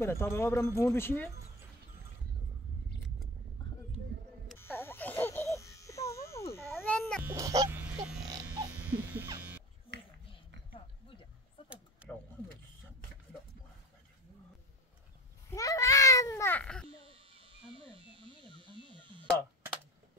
بله تا به ما برم بون بشینه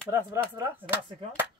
براس براس براس براس كم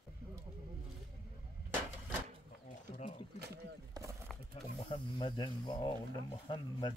محمد وآل محمد.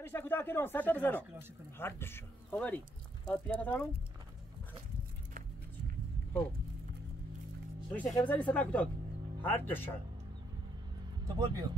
خیرش نکوتا کنون سطح بزنو هر دشو خبری آد پیانه ترانو خب رویش خیلی بزنی سطح نکوتا هر دشو تو بول بیو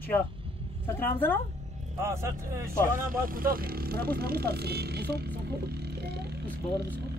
چیا نام زنو آه سر شیانم باید کوتاه کنی من بوس من بوس ترسی بوس بابا بوس کن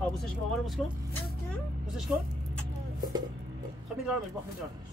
ها بوسش کن بابا بوس کن بوسش کن خب میدارمش باخ میدارمش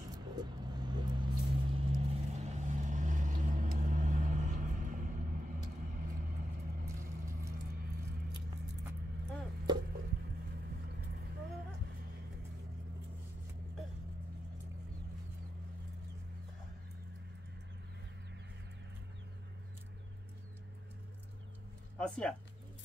آسیا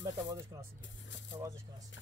من توازش کن آسیبی توازش آسیبی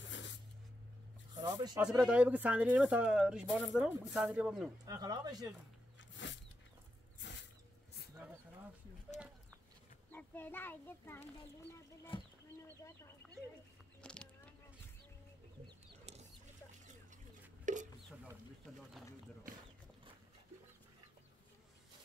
خرابش آسیا برای دایی بگی صندلی نمه تا ریش بار نمی‌زنم بگی صندلی با منو خرابش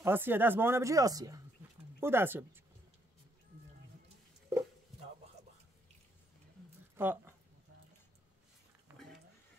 آسیا دست با آنه بجوی آسیا او دست شد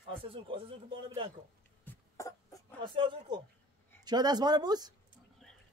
آسیا زور کن آسیا زور کن بانو بلند کن. آسیا زور کن. چرا دست بانه بوس؟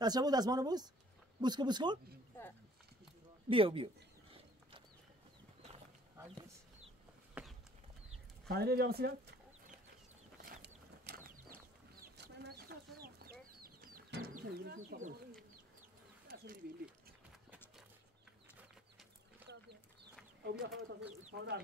دست شد دست بانه بوس؟ بوس کن بوس کن. بیو بیو صندلی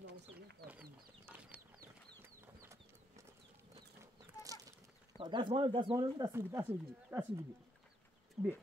بیام سیرت دست بانه دست بانه دست بگیر دست بگیر دست بگیر بیا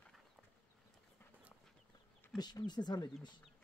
بش بیشتر صندلی بش میشه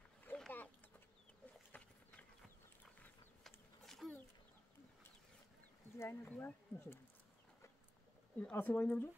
این آسیب اینو بجو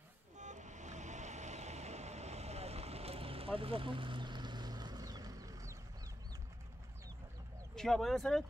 حاضر بکن چیا باید سرت؟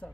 سر.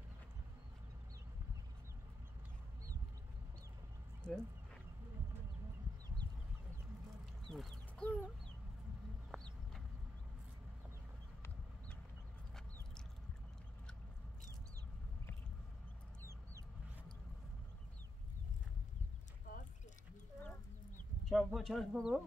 چرا چرا با با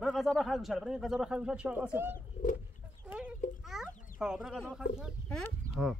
برای غذا بخر میشه برای غذا بخر میشه چرا آسیب. ها برای غذا بخر میشه ها؟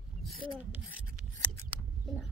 نه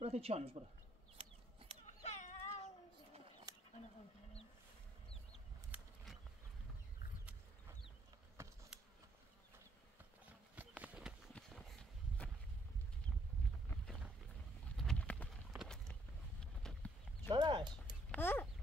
برای چانش برای چانش ها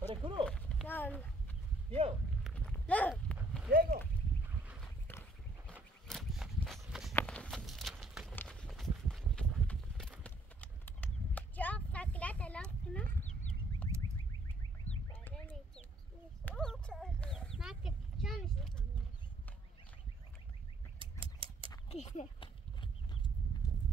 برای کرو نه بیو نه بیگو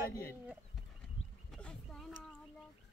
ما كنت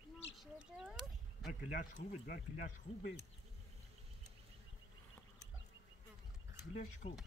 شلون نشوفها؟ کلاش خوبه دار کلاش خوبه. کلاش خوب.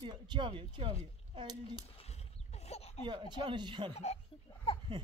بیا جاویه جاویه علی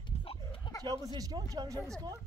بیا جانش جان جا بوسش کن جانش بوس کن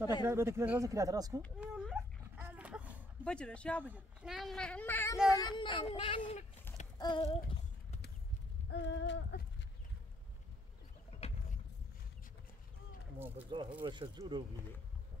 بده بده كده راسك كده راسكم بجرش يا بجرش.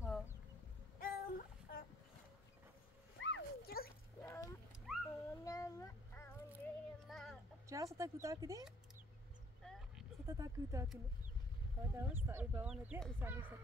ما ciao sa tagu tagu ne? tak tagu tagu? Kalau tahu, tak nanti usah usah.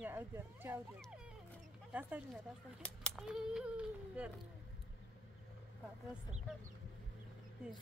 Ya, ajar jauh. Tas tahu? Tas tahu? Pak, terus. Terus.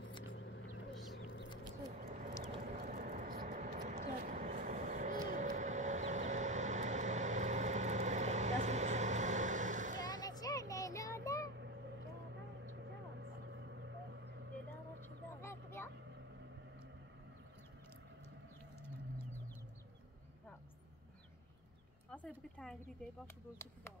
Als heb ik het tijger idee, was het door te gedaan.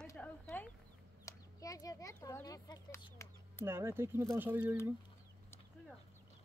Right, okay? نعم تكي مدام شو بيجي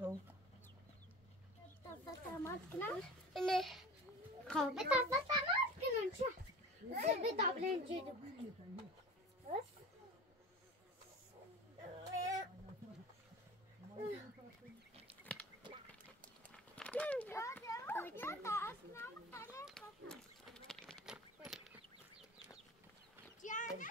أو Ciara, spettacolato, non fare? Ciara, fare anche? شعوت بس شعوت يا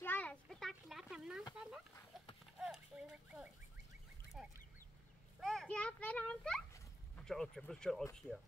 Зараз спектакля там населе. Cevap ver Hamza. Çok bir şey aç ya.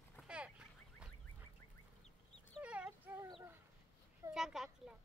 Çok akıllı.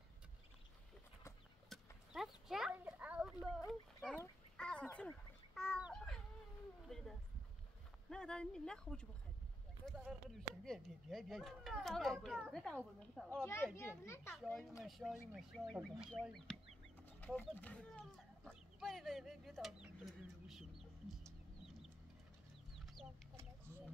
Nasıl cevap? بتعوب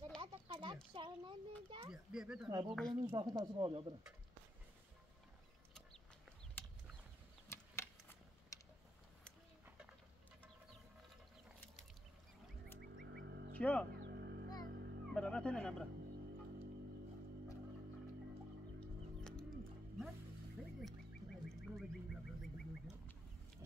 بلاد قلب شعرنا نجا لا بابا من داخل تاسو بالا برا چیا؟ برا نه تنه نبرا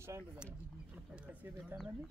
شایم بزنه کسی بهتر ندی؟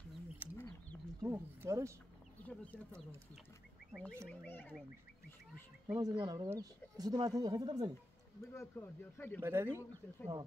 تو دارش؟ همه چی رو باید تو نازل یا نبرا دارش؟ کسی تو متن خیلی بزنی؟ بددی؟ آه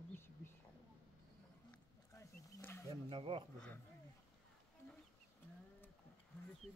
هم نواخ بزن نه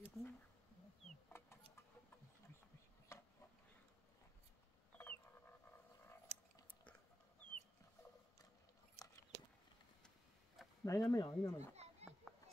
اینم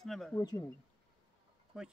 اینم بر میگه کوچ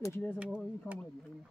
یکی اسم این کامونه دیگه اینه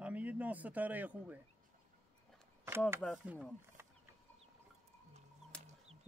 همین یه نه ستاره خوبه شارژ برقی میاد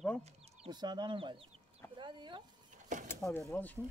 با گوسفندان اومده ها بیار بازش کن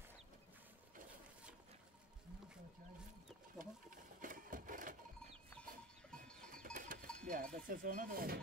بیا به سه سونه بود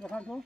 بخن کن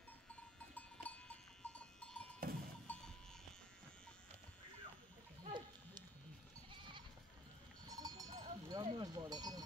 یا میاد بالا بیا شعركم؟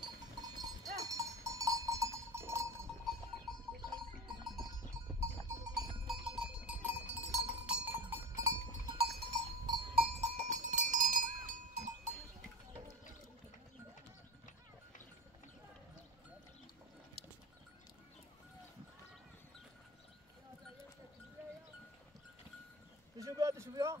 这手表，这手表。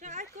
查哥。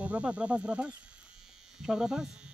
Mau berapa? Berapa? Berapa? Coba berapa?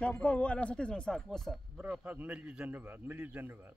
چاپو انا ستيز من ساق وصاب برا فاض مليجن بعد مليجن بعد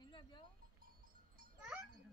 يلا جا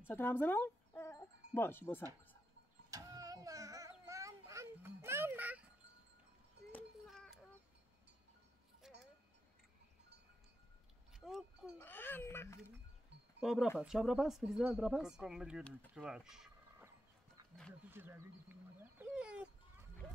ستنا امزنا واش بصح بصح ماما او ماما وا برا فاض شابرا فاض برا فاض اوكم نديروا طلعش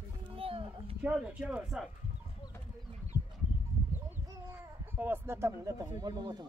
nama zaman? Baş, bosak. Coba berapa? Coba berapa? Filizan berapa? کم ملی تواش Coba, coba sak. Awas datang, datang, wal bawa tu.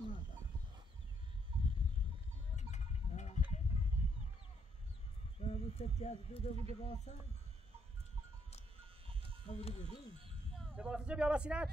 Coba saja biar sinat.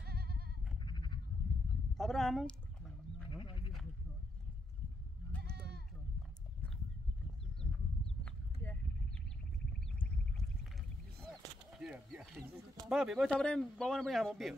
بابا بیا تا بریم بابا نمیای همون بیا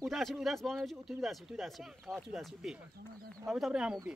او دست او دست بابا نمیای تو دست تو دست بیا آ تو دست بیا بابا تا بریم همون بیا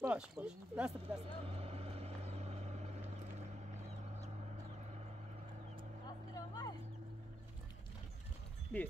باش باش دست بیا دست بیا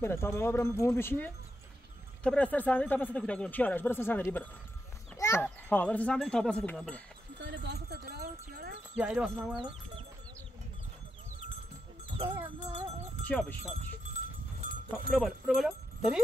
بله تا بابا برم بون بشینه تا برای سر سندری تا مثلا کتا کنم چی آرش برای سر سندری برای sahne bırak. Ha, ha, bırak sahne tabi satı kudak bırak. Böyle bahset çiğara. Ya ile basın ama. Şey yapış, yapış. Tamam, bırak böyle, bırak böyle. Tabii.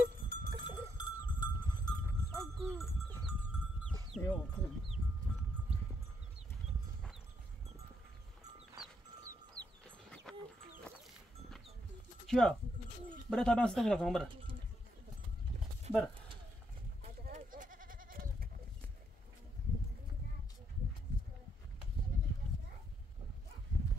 Yok. Kia. Berat abang setengah kita kamu berat.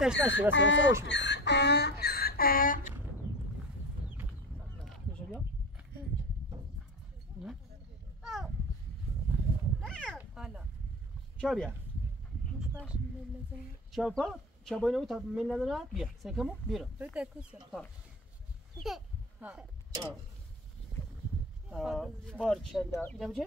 وخدتش نشي بس بس اوش Hala. شو بیا Muş baş lazım. شو پا؟ شو باید تا من نداره؟ بیا سکمو بیرو. Öte kusa. ها. Ha. ها. بار چندا اینا بجه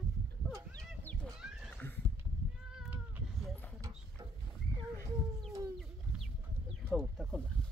Tavukta kullan.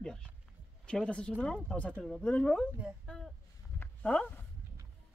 Biar. Kje vetë se çfarë do? Ta usa të do. Do të shkoj? Ha?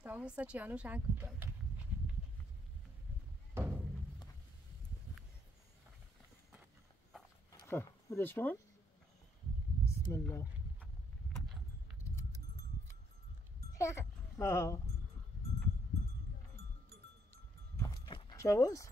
Ta usa që janë shan këtu. Ha, do të shkoj? Bismillah. ها چاوز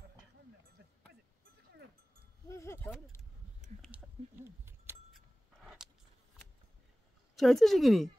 چای چه شکنی؟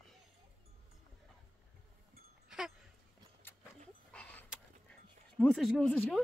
بوسش کن بوسش کن.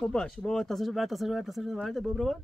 خب باش بابا تصاش بعد تصاش بعد تصاش بعد برو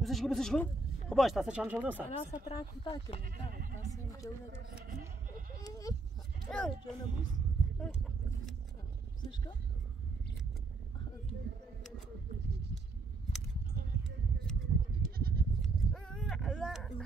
بوسش کن بوسش کن خب باش تصاش هم شده سر انا سترا کوتاه کنیم تاسیم جونه جونه بوس بوسش کن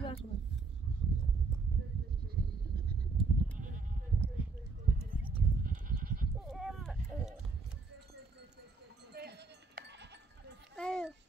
زیاد کن.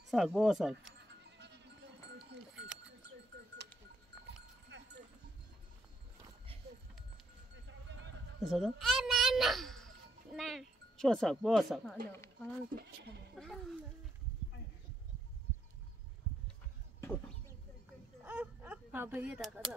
ساق بابا ساق Nasıl من چه ساق بابا ساق ها نه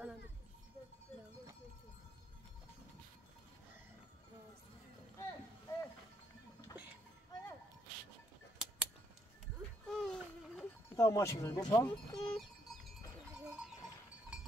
الان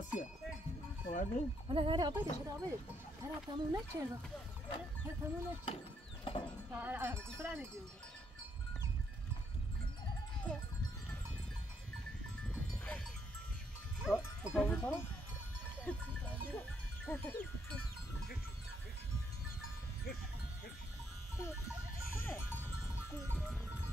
تو ها به یه دقیقه ده الان تا ماشین رو بفهم آسیا اومده انا هذا عبيدش هذا عبيدش هذا تمام نتشر هذا تمام نتشر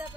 بعد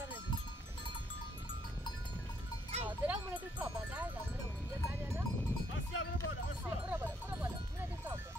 انا آسیا برو بالا آسیا برا برا برا برا من الصبر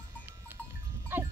اي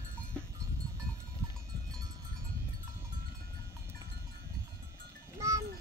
من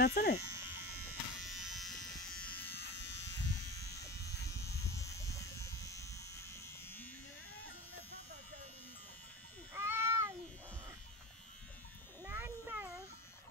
Gelsene.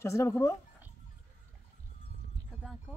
چه سلام کو Kazanko.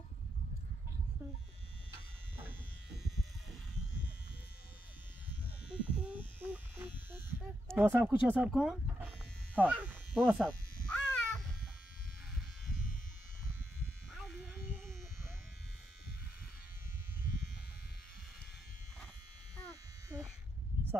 بابا سب کو چه سب کن ها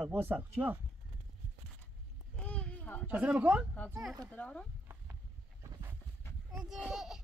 بابا سب چیا؟ چه سلام کن. Tazminat adrara.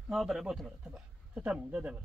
ها بره بوت بره تبع تمام ده ده بره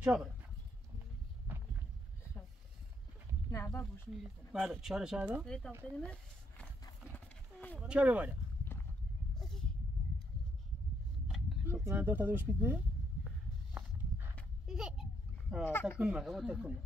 چا بره نه بابوش می‌زنه. بعد چهار شهدا داری تا کنیم؟ چا ببره خب من دو تا دوش بیده ها تکون ما هو تکون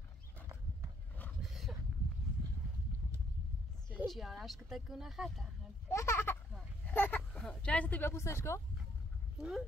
چی آرش که تکونه خطا. چه هستی بیا بوسش کو؟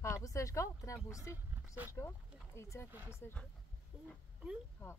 ها بوسش کو؟ تنم بوسی؟ بوسش کو؟ ایتونه که بوسش کو؟ ها.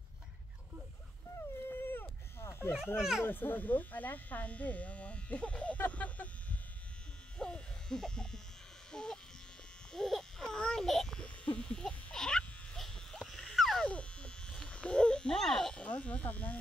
یا سلام سلام سلام کرو الان خنده. نه باز باز قبلا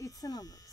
it's an obelisk.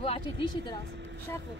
واعطيتنيش دراسة شافوك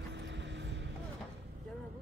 جربوا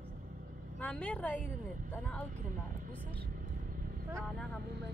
مع مين رايد النت أنا اول كلمة ما اعرف معناها مو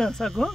چه سگو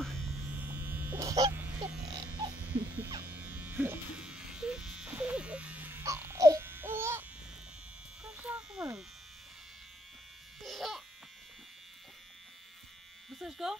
بوسش go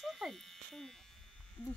چه خری بوس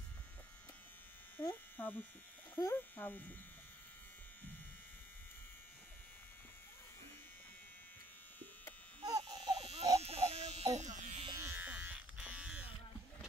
ها بوسی ها بوسی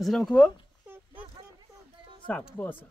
نمی کو سب باشه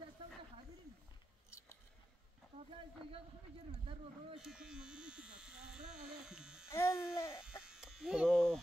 خدا.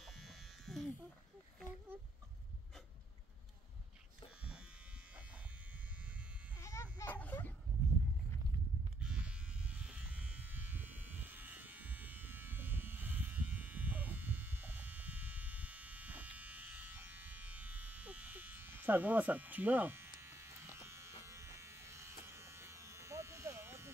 سر بابا سر چیا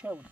چیا بود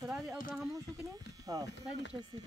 فرادي او همون شو کنیم ها فرادي کسی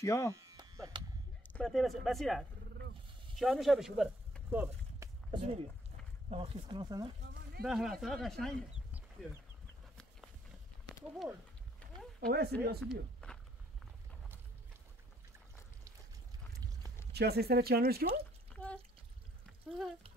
چیا بته بس بسی رد چیا نوشه بشو بره بابا بس نمیو آقا خیز کنم سنه به به تا قشنگه بابا اوه اسی اسی بیو چیا سیستر چیا نوش کن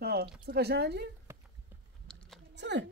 ها چه قشنگی سنه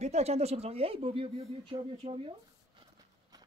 بیتا چند داشته بزن ای بو بیو بیو بیو چیا بیو چیا بیو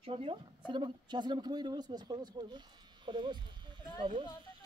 چیا بیو سلام چیا سلام که بویدو بس بس بس بس خدا بس خدا بس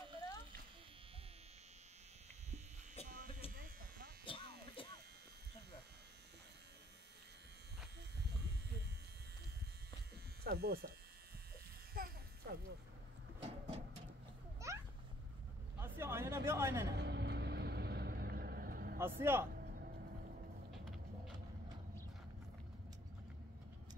سر بس سر سر بس آسیا آینه نه بیا آینه نه آسیا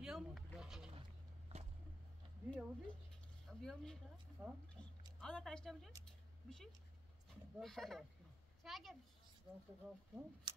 بیام بیا بودی بیام میده ها آلا تاشته بشه بشی دار سر دار سر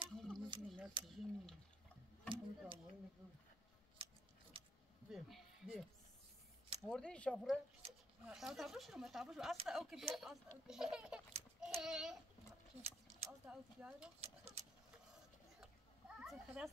کن بیا بیا مردی شافره تا تا بشو ما تا بشو اصلا او که بیا اصلا او که بیا اصلا او که بیا رو چه خلاص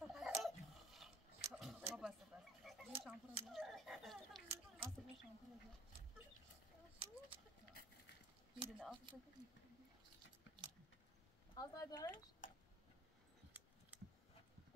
ما بس بس یه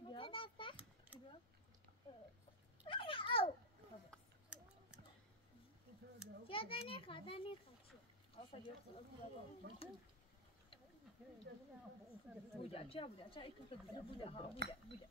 شامپو رو بیا اصلا یه شامپو رو بیا می‌دونه اصلا اصلا دارش بیا بیا یادنی خدانی خدشو اصلا بیا بوده چه بوده چه ایکو بوده بوده ها بوده بوده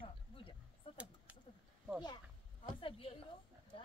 ها بوده ستا بوده ستا بوده یا اصلا بیا ایرو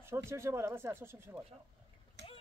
شد چه بشه بالا بس شد چه بشه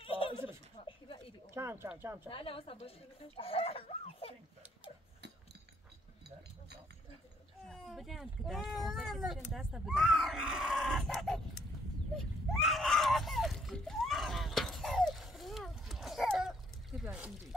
بالا آه ایزه بشه ها بیا ایری کم کم کم کم لا لا اصلا باش بدن که دست اصلا کسی دست بده بیا ایری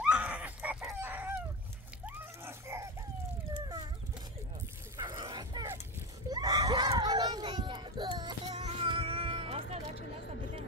اصلا دست اصلا بدن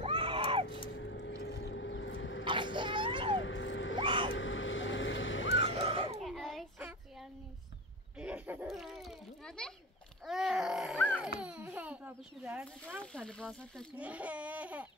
تا بشی درد نم کلی بازت تشینه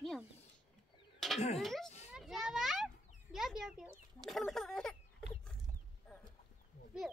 میام بیا بیا بیا بیا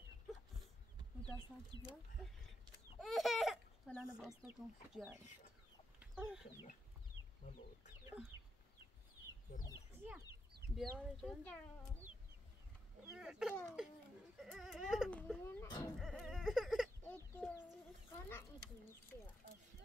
Bu da sanki ya. Falan da basta kon fujar. Biar aja.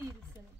İyi senin.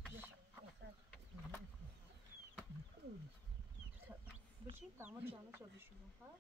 بشین تمام جامعه چه بشین ها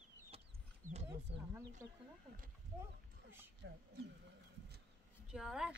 همین فکر کنم جارش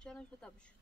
جارش بتا بشین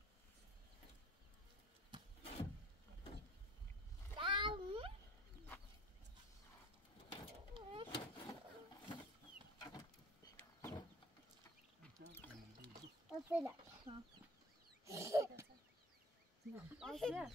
آسیا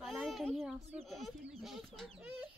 الان کنی آسیا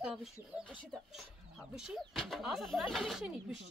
تا بشین بشین تا ها بشین آسیا نه بشینی بشین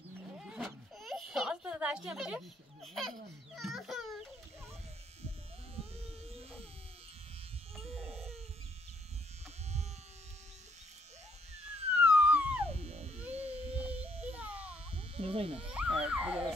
آسیا داشتی هم بشه بزنینه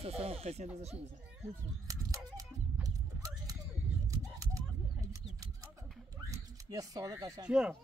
بده اساسا قسمت ازش بزن یه سال قشنگ چیا؟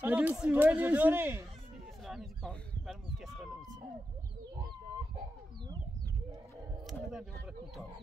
سلام مرسی، تو مرسی. چطوری؟ اسلامی کار برای مفتی اسرائیل بود بزن به عمر کوتاه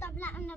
طب لا انا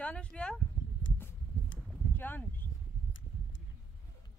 Janusz wer? Janusz.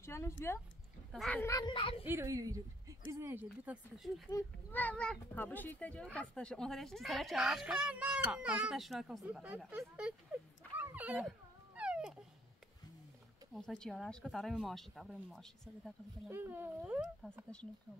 Janusz wer? İru iru iru. İzin vereceğiz bir taksi taşı. Ha bu şey taşı taksi taşı. Onlar eşit sana çağır. Ha taksi taşı şuna kalsın bana. Onlar çağır aşkı tarayı mı maaşı tarayı mı maaşı. Sen de taksi taşı. Taksi taşını kalma.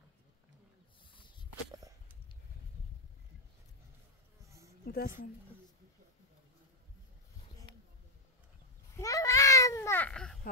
Bu da sen de taksi.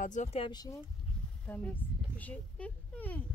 زوفتي بشيني تميز بشي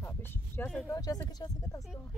ها بشي جاسك جاسك جاسك تصدق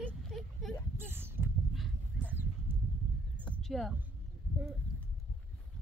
جا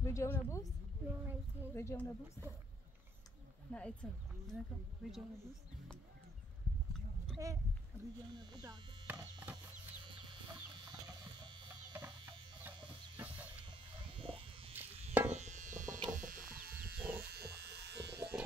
رجعونا بوس رجعونا بوس لا اتسن رجعونا بوس رجعونا بوس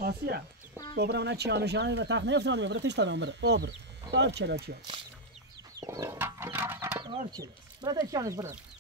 آسیا بابرم نه چیانو شانه و تخت نیفتان ببره تش دادم بره آبر بار چرا چیا بار چرا بره تش چیانش بره بابا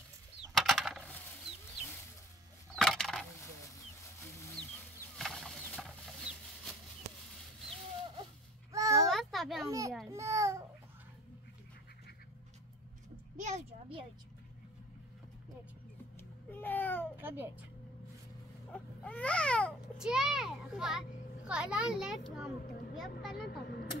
مامتون بیا بکنن تا بره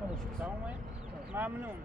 تموم شد تمامه ممنون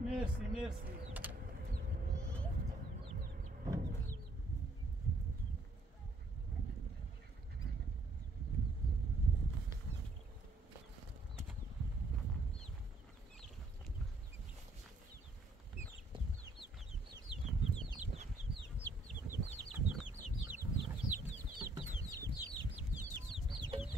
مرسی مرسی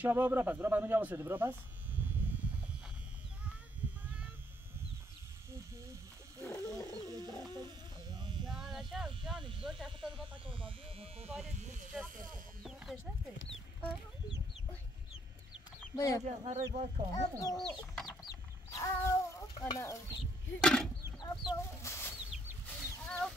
چیا برو برو پس؟ برو پس من جواب برو پس.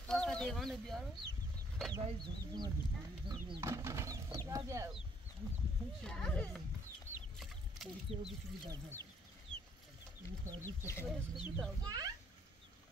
Basta دیوان بیارم یا بیا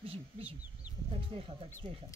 بشین بشین. تکس تیخا تکس. تیخا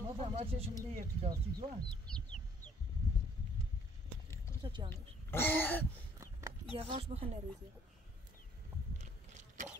ما فهم چشم میده یکی داستی جوان. کجا جانش. یواش بخن نریزی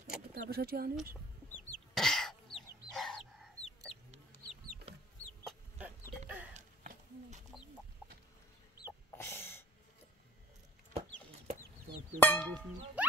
کتابش جانش.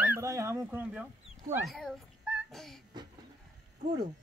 من برای همون کنم کوا کورو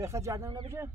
يا خد جعلنا بجا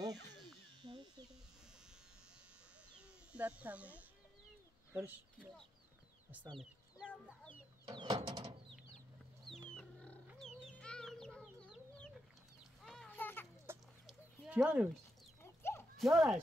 تمام داد تمام برش. استانه کیانوش؟ کیانش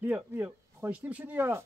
بیا بیا. خوشتیم شدی یا؟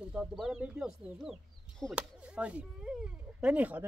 نه میدوشم تا دوباره می بیاسته برو خوبه هایدی دنی خواه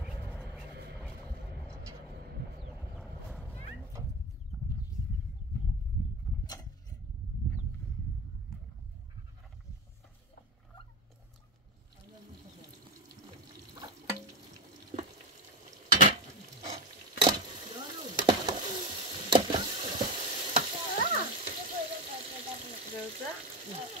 嗯。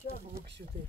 چیا بگو کشوته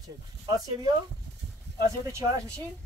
آسیا آسیا بیا. آسیا بده چهارش بشین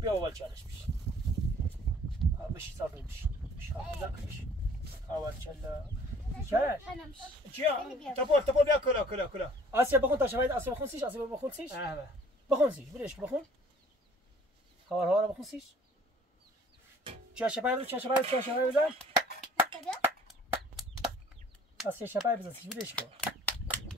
بیا اول چهارش بشین ها بشی صافی بشی. بشی بزن بشی. اول چلا مش چیا؟ تپور تپور بیا کلا کلا کلا. آسیا بخون تا شباید آسیا بخون سیش. آسیا بخون سیش. اه بخون سیش. بریش بخون. هوار هوار بخون سیش. چه شباید بزن چه شباید چه شباید بزن. آسیا شباید بزن سیش. بریش کن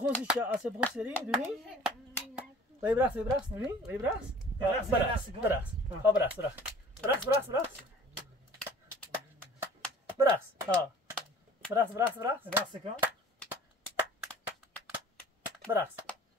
بخون سیش آسیا بخون سیش دونی؟ وی برقص وی برقص نونی وی برقص برقص، برقص برقص. برقص ها برقص برقص برقص برقص برقص برقص ها برقص برقص برقص راس کن برقص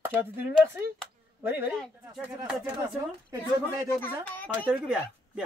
جا تو دونی برقصی وری وری چه کن دور بزن دور بزن ها ترگو بیا بیا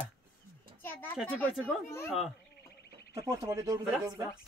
چه چه چه چه کن ها تپور تپور دور بزن دور برقص بزن. برقص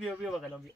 بیا بیا بغلم بیا.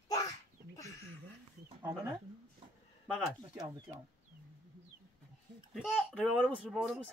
آمنه بغل بتی آم بتی آم ریبا بالا بوس ریبا بالا بوس.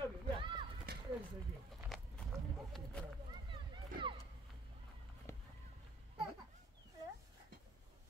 بوس بوس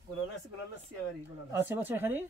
گلاله است گلاله چه خری؟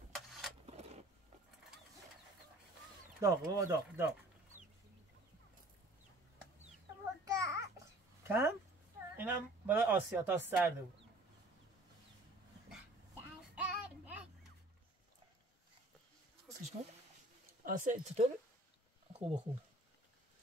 داغ بابا داغ داغ کم؟ اینم برای آسیا تا سرده بود آسیا چطور؟ خوب خوب.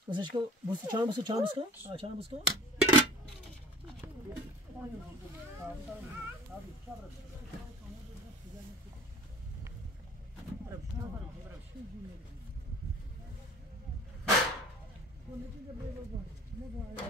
بسش کن بوس چانه بوس چانه بوس کن آه، چانه بوس کن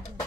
بش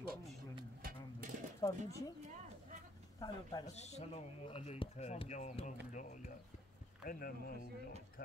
يعني، السلام عليك يا مولاي أنا مولاك.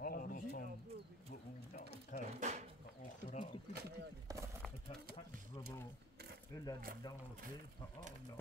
عارفا بأولاك أخرى. فتقرب إلى الله تعالى.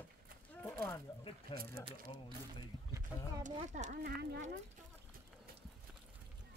قرآن يا بك وبآل بيتك أنا عم يعلم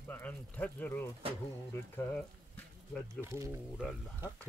وأنتظر ظهورك وظهور الحق.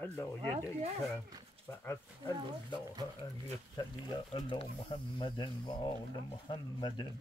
على يديك وأسأل الله أن يصلي على محمد وآل محمد.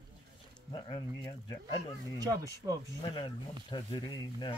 وأن يجعلني چابش بابش من المنتظرين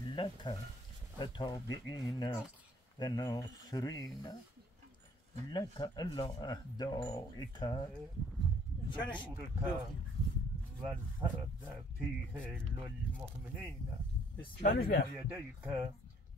لك وتابعين وناصرين لك إلا أهدائك ظهورك والفرد فيه للمؤمنين. بیا يديك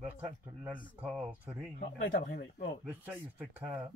وقتل الكافرين. بسيفك.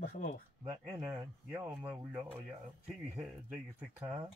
وإن يا مولاي فيه زيفك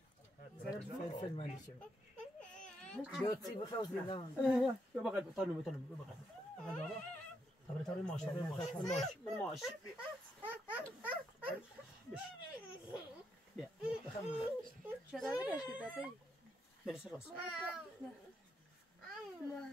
جوتي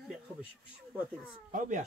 بیا خوبش ها بیا.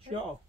شو جاتو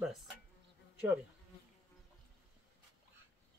بس. شو بیا؟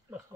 بخ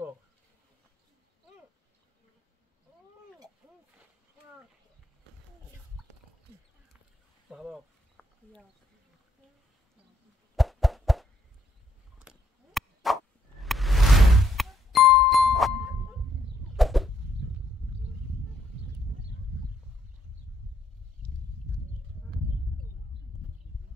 بابا بابا یا